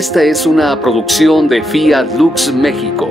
Esta es una producción de Fiat Lux México.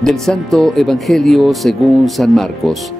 Del Santo Evangelio según San Marcos.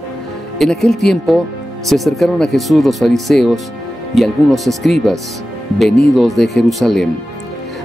En aquel tiempo se acercaron a Jesús los fariseos y algunos escribas, venidos de Jerusalén.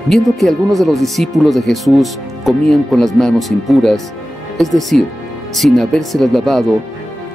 Viendo que algunos de los discípulos de Jesús comían con las manos impuras, es decir, sin habérselas lavado,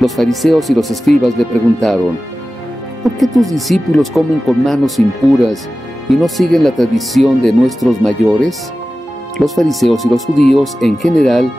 los fariseos y los escribas le preguntaron, ¿por qué tus discípulos comen con manos impuras y no siguen la tradición de nuestros mayores? Los fariseos y los judíos en general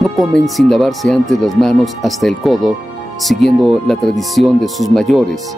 no comen sin lavarse antes las manos hasta el codo, siguiendo la tradición de sus mayores.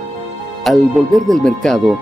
Al volver del mercado,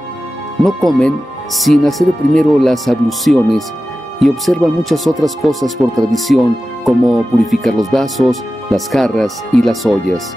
no comen sin hacer primero las abluciones y observan muchas otras cosas por tradición, como purificar los vasos, las jarras y las ollas.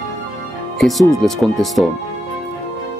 Jesús les contestó,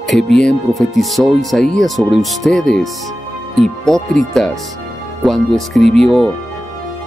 Qué bien profetizó Isaías sobre ustedes, hipócritas, cuando escribió,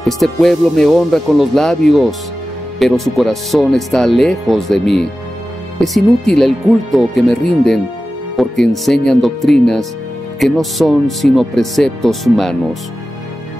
Este pueblo me honra con los labios, pero su corazón está lejos de mí. Es inútil el culto que me rinden, porque enseñan doctrinas que no son sino preceptos humanos.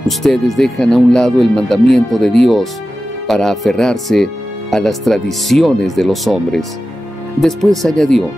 Ustedes dejan a un lado el mandamiento de Dios para aferrarse a las tradiciones de los hombres. Después añadió,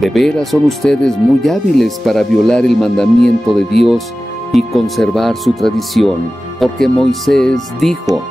de veras son ustedes muy hábiles para violar el mandamiento de Dios y conservar su tradición, porque Moisés dijo,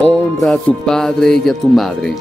Honra a tu padre y a tu madre.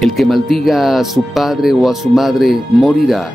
El que maldiga a su padre o a su madre morirá.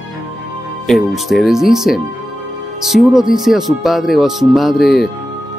Pero ustedes dicen, si uno dice a su padre o a su madre,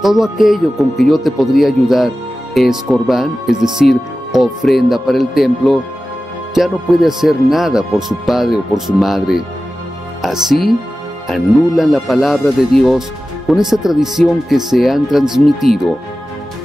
todo aquello con que yo te podría ayudar es corbán, es decir, ofrenda para el templo, ya no puede hacer nada por su padre o por su madre. Así anulan la palabra de Dios con esa tradición que se han transmitido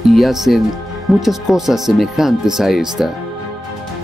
y hacen muchas cosas semejantes a esta.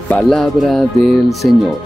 Palabra del Señor.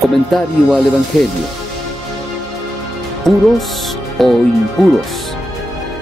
Comentario al Evangelio. ¿Puros o impuros?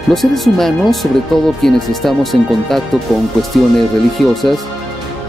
Los seres humanos, sobre todo quienes estamos en contacto con cuestiones religiosas,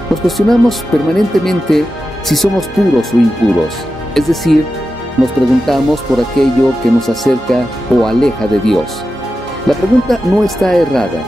nos cuestionamos permanentemente si somos puros o impuros. Es decir, nos preguntamos por aquello que nos acerca o aleja de Dios. La pregunta no está errada.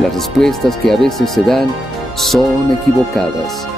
Las respuestas que a veces se dan son equivocadas.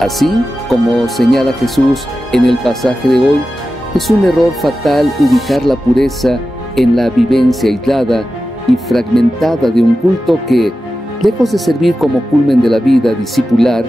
Así como señala Jesús en el pasaje de hoy, es un error fatal ubicar la pureza en la vivencia aislada y fragmentada de un culto que, lejos de servir como culmen de la vida discipular,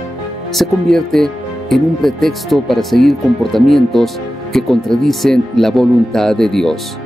se convierte en un pretexto para seguir comportamientos que contradicen la voluntad de Dios.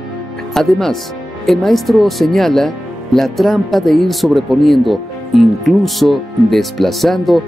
Además, el maestro señala la trampa de ir sobreponiendo, incluso desplazando,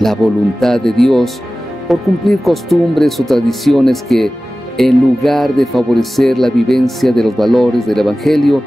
la voluntad de Dios por cumplir costumbres o tradiciones que, en lugar de favorecer la vivencia de los valores del Evangelio,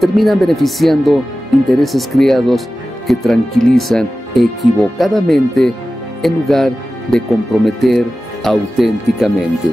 terminan beneficiando intereses criados que tranquilizan equivocadamente en lugar de comprometer auténticamente.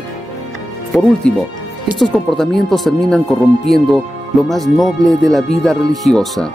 Por último, estos comportamientos terminan corrompiendo lo más noble de la vida religiosa.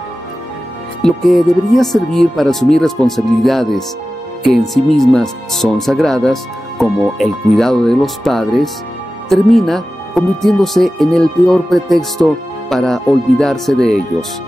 Lo que debería servir para asumir responsabilidades que en sí mismas son sagradas, como el cuidado de los padres, termina convirtiéndose en el peor pretexto para olvidarse de ellos.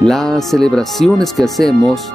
Las celebraciones que hacemos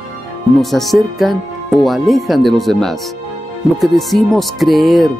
nos acercan o alejan de los demás. Lo que decimos creer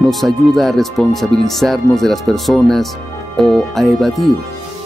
nos ayuda a responsabilizarnos de las personas o a evadir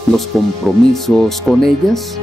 los compromisos con ellas.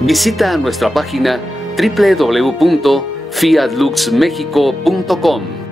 Visita nuestra página www.fiatluxmexico.com